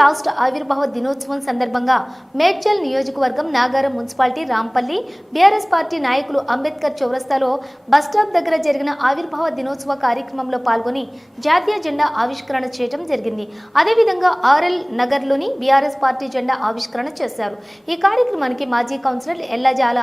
రాష్ట్ర ఆవిర్భావ దినోత్సవం సందర్భంగా మేడ్చల్ నియోజకవర్గం Nagaram municipality Rampalli BRS party నాయకులు అంబేద్కర్ చౌరస్తాలో బస్టాప్ దగ్గర జరిగిన ఆవిర్భావ దినోత్సవ కార్యక్రమంలో పాల్గొని జాతీయ జెండా ఆవిష్కరణ చేయడం జరిగింది. అదేవిధంగా ఆర్ఎల్ నగర్లోని బీఆర్ఎస్ పార్టీ జెండా ఆవిష్కరణ చేశారు. ఈ కార్యక్రమానికి మాజీ కౌన్సిలర్ ఎల్లజాల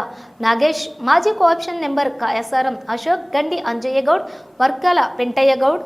నాగేష్ మాజీ co-option number SRM Ashok Gandi Anjaiah Goud Varkala Pentaiah Goud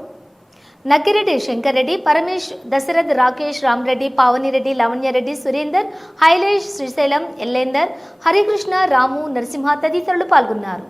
Nakkireddy Shankarreddy Paramesh Dasharath Rakesh Ramreddy Pavanireddy Lavanyareddy Surender Hailesh Srisailam Yellender Harikrishna Ramu Narasimha తదితరులు పాల్గొన్నారు.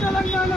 తెలంగాణ!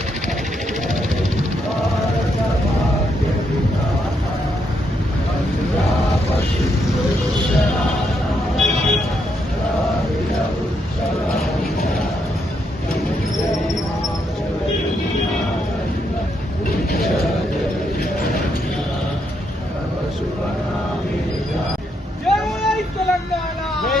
జై తెలంగాణ జై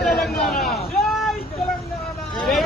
తెలంగాణ జై తెలంగాణ జై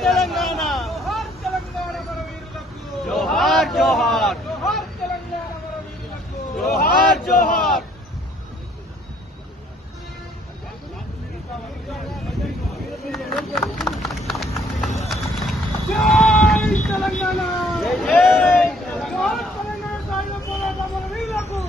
తెలంగాణ జోహార్ తెలంగాణ మన వీరులకు జోహార్ జోహార్ జోహార్ తెలంగాణ మన వీరులకు జోహార్ జోహార్ జై తెలంగాణ జై జోహార్ తెలంగాణ సాయుధ పోరాటముల వీరులకు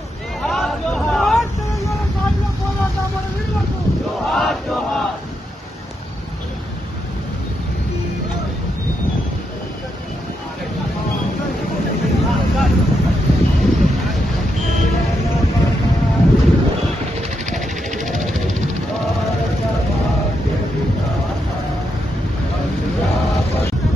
జోహార్ తెలంగాణ సాయుధ పోరాటముల వీరులకు జోహార్ జోహార్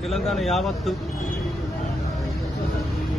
తెలంగాణ యావత్తు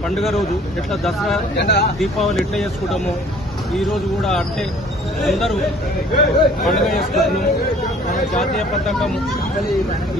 పండుగ రోజు ఎట్లా దసరా దీపావళి ఎట్లా చేసుకుంటామో ఈరోజు కూడా అంటే అందరూ పండుగ చేసుకుంటున్నాము మన జాతీయ పతాకం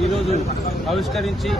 ఈరోజు ఆవిష్కరించి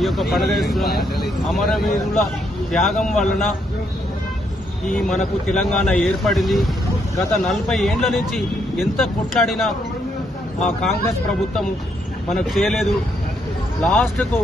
ఈ యొక్క పండుగ చేస్తున్నాము అమరవీరుల త్యాగం వలన ఈ మనకు తెలంగాణ ఏర్పడింది. గత నలభై ఏండ్ల నుంచి ఎంత కొట్లాడినా ఆ కాంగ్రెస్ ప్రభుత్వం మనకు చేయలేదు. లాస్ట్కు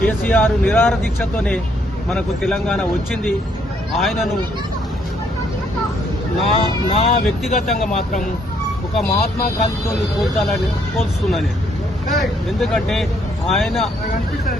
కేసీఆర్ నిరార దీక్షతోనే మనకు తెలంగాణ వచ్చింది. ఆయనను నా నా వ్యక్తిగతంగా మాత్రం ఒక మహాత్మా గాంధీతో పోల్చాలని పోల్చుతున్నాను ఎందుకంటే ఆయన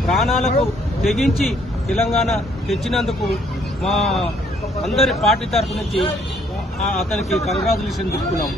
ప్రాణాలకు తెగించి తెలంగాణ తెచ్చినందుకు మా అందరి పార్టీ తరపు నుంచి అతనికి కంగ్రాచులేషన్ చెప్తున్నాం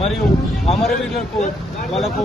మరియు అమరవీరులకు వాళ్ళకు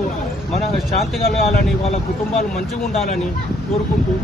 మన శాంతి కలగాలని వాళ్ళ కుటుంబాలు మంచిగా ఉండాలని కోరుకుంటూ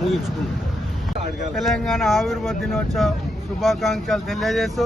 ముగించుకుంటాం తెలంగాణ ఆవిర్భావ దినోత్సవ శుభాకాంక్షలు తెలియజేస్తూ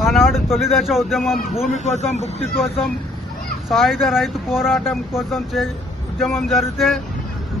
ఆనాడు తొలిదశ ఉద్యమం భూమి కోసం భుక్తి కోసం సాయుధ రైతు పోరాటం కోసం చే ఉద్యమం జరిగితే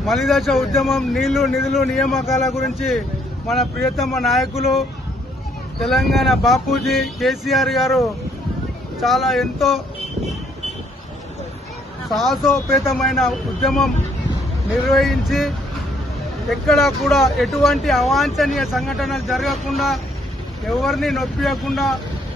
మలిదశ ఉద్యమం నీళ్ళు నిధులు నియామకాల గురించి మన ప్రియతమ నాయకులు తెలంగాణ బాపూజీ కేసీఆర్ గారు చాలా ఎంతో సాహసోపేతమైన ఉద్యమం నిర్వహించి ఎక్కడా కూడా ఎటువంటి అవాంఛనీయ సంఘటనలు జరగకుండా ఎవరిని నొప్పియకుండా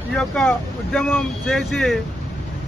ఈ యొక్క ఉద్యమం చేసి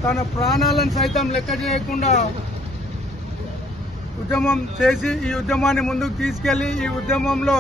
తన ప్రాణాలను సైతం లెక్క చేయకుండా ఉద్యమం చేసి ఈ ఉద్యమాన్ని ముందుకు తీసుకెళ్ళి ఈ ఉద్యమంలో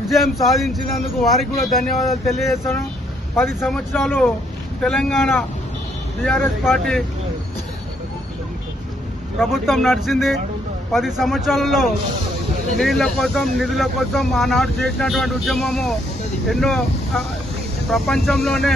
విజయం సాధించినందుకు వారికి కూడా ధన్యవాదాలు తెలియజేస్తాను. పది సంవత్సరాలు తెలంగాణ టీఆర్ఎస్ పార్టీ ప్రభుత్వం నడిచింది. పది సంవత్సరాలలో నీళ్ళ కోసం నిధుల కోసం ఆనాడు చేసినటువంటి ఉద్యమము ఎన్నో ప్రపంచంలోనే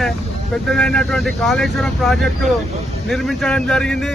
పెద్దదైనటువంటి కాళేశ్వరం ప్రాజెక్టు నిర్మించడం జరిగింది.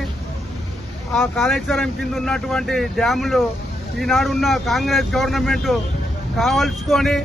ఆ కాళేశ్వరం కింద ఉన్నటువంటి డ్యాములు ఈనాడున్న కాంగ్రెస్ గవర్నమెంట్ కావల్చుకొని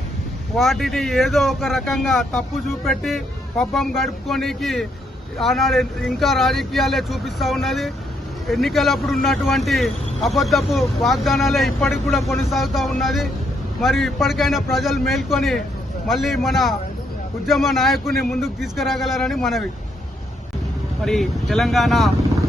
వాటిని ఏదో ఒక రకంగా తప్పు చూపెట్టి పబ్బం గడుపుకోనికి ఆనాడు ఇంకా రాజకీయాలే చూపిస్తూ ఉన్నది. ఎన్నికలప్పుడు ఉన్నటువంటి అబద్ధపు వాగ్దానాలే ఇప్పటికి కూడా కొనసాగుతూ ఉన్నది. మరి ఇప్పటికైనా ప్రజలు మేల్కొని మళ్ళీ మన ఉద్యమ నాయకుడిని ముందుకు తీసుకురాగలరని మనవి. మరి తెలంగాణ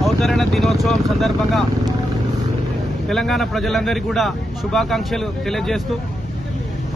అవతరణ దినోత్సవం సందర్భంగా తెలంగాణ ప్రజలందరికీ కూడా శుభాకాంక్షలు తెలియజేస్తూ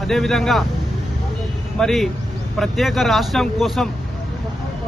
అదేవిధంగా మరి ప్రత్యేక రాష్ట్రం కోసం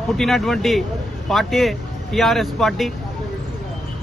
పుట్టినటువంటి పార్టీ టీఆర్ఎస్ పార్టీ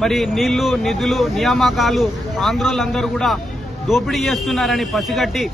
మరి నీళ్ళు నిధులు నియామకాలు ఆంధ్రోలందరూ కూడా దోపిడీ చేస్తున్నారని పసిగట్టి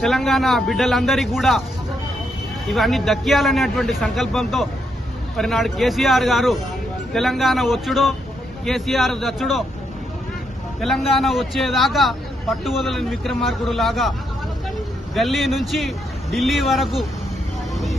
తెలంగాణ బిడ్డలందరికీ కూడా ఇవన్నీ దక్కియాలనేటువంటి సంకల్పంతో మరి నాడు కేసీఆర్ గారు తెలంగాణ వచ్చుడో కేసీఆర్ దచ్చుడో తెలంగాణ వచ్చేదాకా పట్టు వదలని విక్రమార్కుడు లాగా గల్లీ నుంచి ఢిల్లీ వరకు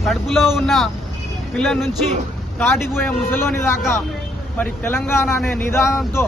కడుపులో ఉన్న పిల్లల నుంచి కాటికి పోయే ముసలోని దాకా మరి తెలంగాణ అనే నిదానంతో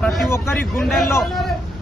ప్రతి ఒక్కరి గుండెల్లో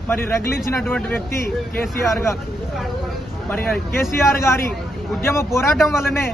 మరి రగిలించినటువంటి వ్యక్తి కేసీఆర్ గారు. మరి కేసీఆర్ గారి ఉద్యమ పోరాటం వల్లనే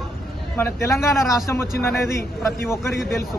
మన తెలంగాణ రాష్ట్రం వచ్చిందనేది ప్రతి ఒక్కరికి తెలుసు.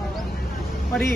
మరి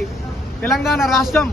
తెలంగాణ రాష్ట్రం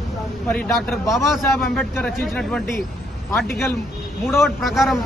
మరి డాక్టర్ బాబాసాహెబ్ అంబేద్కర్ రచించినటువంటి ఆర్టికల్ మూడవ ప్రకారం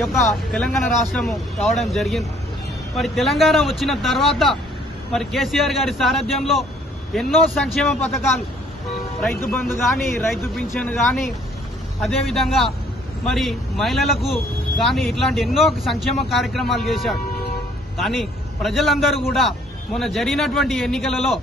యొక్క తెలంగాణ రాష్ట్రము రావడం జరిగింది. మరి తెలంగాణ వచ్చిన తర్వాత మరి కేసీఆర్ గారి సారథ్యంలో ఎన్నో సంక్షేమ పథకాలు రైతు బంధు కానీ రైతు పింఛన్ కానీ అదేవిధంగా మరి మహిళలకు కానీ ఇట్లాంటి ఎన్నో సంక్షేమ కార్యక్రమాలు చేశాడు. కానీ ప్రజలందరూ కూడా మొన్న జరిగినటువంటి ఎన్నికలలో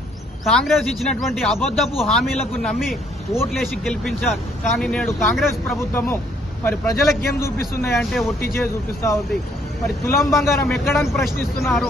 కాంగ్రెస్ ఇచ్చినటువంటి అబద్ధపు హామీలకు నమ్మి ఓట్లేసి గెలిపించారు. కానీ నేడు కాంగ్రెస్ ప్రభుత్వము మరి ప్రజలకు ఏం చూపిస్తున్నాయి అంటే ఒట్టి చేసి చూపిస్తా ఉంది. మరి తులం బంగారం ఎక్కడని ప్రశ్నిస్తున్నారు?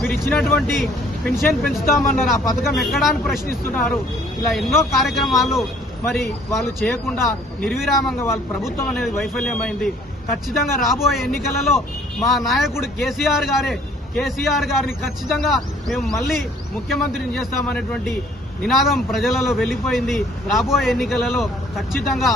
మీరు ఇచ్చినటువంటి పెన్షన్ పెంచుతామన్నారు. ఆ పథకం ఎక్కడని ప్రశ్నిస్తున్నారు. ఇలా ఎన్నో కార్యక్రమాలు మరి వాళ్ళు చేయకుండా నిర్విరామంగా వాళ్ళ ప్రభుత్వం అనేది వైఫల్యమైంది. ఖచ్చితంగా రాబోయే ఎన్నికలలో మా నాయకుడు కేసీఆర్ గారే కేసీఆర్ గారిని ఖచ్చితంగా మేము మళ్ళీ ముఖ్యమంత్రిని చేస్తామనేటువంటి నినాదం ప్రజలలో వెళ్ళిపోయింది. రాబోయే ఎన్నికలలో ఖచ్చితంగా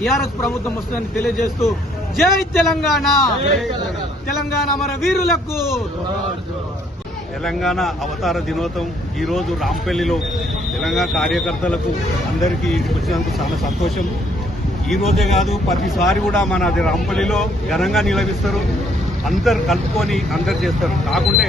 టీఆర్ఎస్ ప్రభుత్వం వస్తుందని తెలియజేస్తూ జై తెలంగాణ. తెలంగాణ. మన వీరులకు. తెలంగాణ అవతార దినోత్సవం ఈ రోజు రాంపల్లిలో తెలంగాణ కార్యకర్తలకు అందరికీ వచ్చినందుకు చాలా సంతోషం. ఈ రోజే కాదు ప్రతిసారి కూడా మన అది రాంపల్లిలో ఘనంగా నిలవిస్తారు అందరు కలుపుకొని అందరు చేస్తారు. కాకుంటే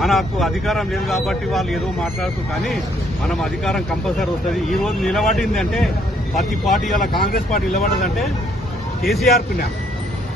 మనకు అధికారం లేదు కాబట్టి వాళ్ళు ఏదో మాట్లాడుతూ కానీ మనం అధికారం కంపల్సరీ వస్తుంది. ఈ రోజు నిలబడింది అంటే ప్రతి పార్టీ అలా కాంగ్రెస్ పార్టీ నిలబడదంటే కేసీఆర్ పుణ్యం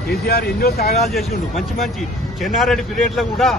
కేసీఆర్ ఎన్నో త్యాగాలు చేసిండు. మంచి మంచి చెన్నారెడ్డి పీరియడ్లో కూడా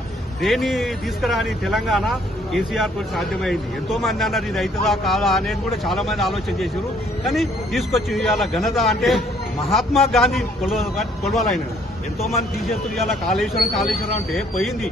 దేని తీసుకురాని తెలంగాణ కేసీఆర్ తోటి సాధ్యమైంది. ఎంతో మంది అన్నారు ఇది అవుతుందా కాదా? అనేది కూడా చాలా మంది ఆలోచన చేశారు కానీ తీసుకొచ్చి ఇవాళ ఘనత అంటే మహాత్మా గాంధీ కొలవ కొలవాలైనది. ఎంతో మంది తీసేస్తారు ఇవాళ కాళేశ్వరం కాళేశ్వరం అంటే పోయింది.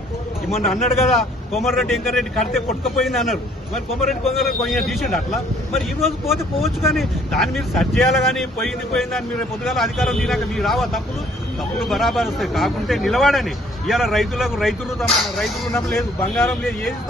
మొన్న అన్నాడు కదా కోమరెడ్డి వెంకరెడ్డి కడితే కొట్టుకుపోయింది అన్నారు. మరి కొమరెడ్డి కొంగరెడ్డి కొంచెం తీసిండు అట్లా? మరి ఈ రోజు పోతే పోవచ్చు కానీ దాన్ని మీరు సర్చ్ చేయాలి కానీ పోయింది పోయింది అని మీరు పొద్దుగాల అధికారం తీరాక మీరు రావా? తప్పులు? తప్పులు బరాబర్ వస్తాయి. కాకుంటే నిలబడని ఇవాళ రైతులకు రైతులు తమ రైతులు ఉండడం లేదు బంగారం లేదు ఏది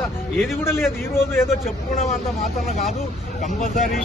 ఏది కూడా లేదు. ఈ రోజు ఏదో చెప్పుకున్నాం అంత మాత్రం కాదు. కంపల్సరీ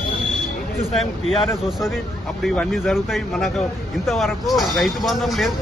నెక్స్ట్ టైం టీఆర్ఎస్ వస్తుంది. అప్పుడు ఇవన్నీ జరుగుతాయి. మనకు ఇంతవరకు రైతు బంధం లేదు.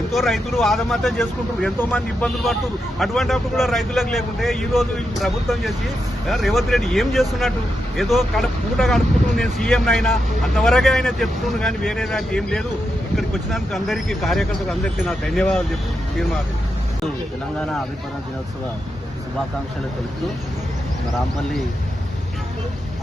ఎంతో రైతులు ఆత్మహత్య చేసుకుంటారు ఎంతో మంది ఇబ్బందులు పడుతున్నారు. అటువంటిప్పుడు కూడా రైతులకు లేకుంటే ఈ రోజు ప్రభుత్వం చేసి రేవంత్ రెడ్డి ఏం చేస్తున్నట్టు? ఏదో కడ పూట కడుపుకుంటున్నాను నేను సీఎం అయినా అంతవరకే ఆయన చెప్తున్నాను కానీ వేరే దానికి ఏం లేదు. ఇక్కడికి వచ్చినందుకు అందరికీ కార్యకర్తలకు అందరికీ నా ధన్యవాదాలు చెప్పు. తీర్మానం తెలంగాణ అభిప్రాయ దినోత్సవ శుభాకాంక్షలు తెలుపుతూ రాంపల్లి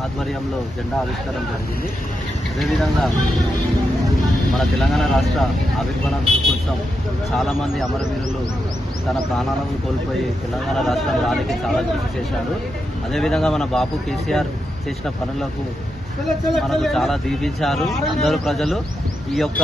ఆధ్వర్యంలో జెండా ఆవిష్కారం జరిగింది. అదేవిధంగా మన తెలంగాణ రాష్ట్ర ఆవిర్భావం కోసం చాలామంది అమరవీరులు తన ప్రాణాలను కోల్పోయి తెలంగాణ రాష్ట్రం రానికి చాలా కృషి చేశారు. అదేవిధంగా మన బాపు కేసీఆర్ చేసిన పనులకు మనకు చాలా దీవించారు. అందరూ ప్రజలు ఈ యొక్క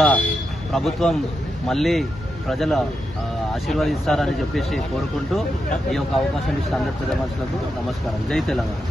ప్రభుత్వం మళ్ళీ ప్రజల ఆశీర్వదిస్తారని చెప్పేసి కోరుకుంటూ ఈ యొక్క అవకాశం ఇచ్చిన అందరి ప్రజల మనుషులకు నమస్కారం. జై తెలంగాణ.